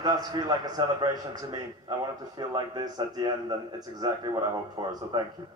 it does feel like a celebration to me. I want it to feel like this at the end, and it's exactly what I hoped for. So thank you.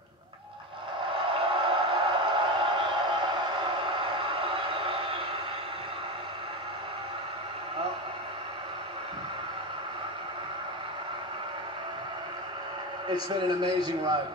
It's been an amazing ride.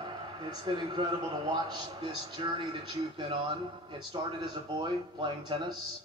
It's been incredible to watch this journey that you've been on. It started as a boy playing tennis.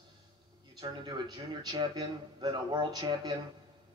You turned into a junior champion, then a world champion,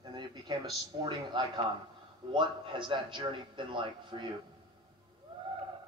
and then you became a sporting icon. What has that journey been like for you?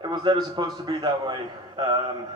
It was never supposed to be that way. Um,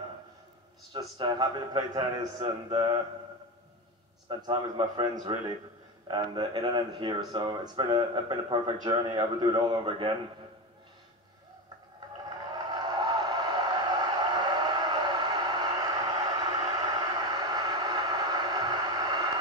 it's just uh, happy to play tennis and uh, spend time with my friends, really. And uh, it ended here, so it's been a it's been a perfect journey. I would do it all over again.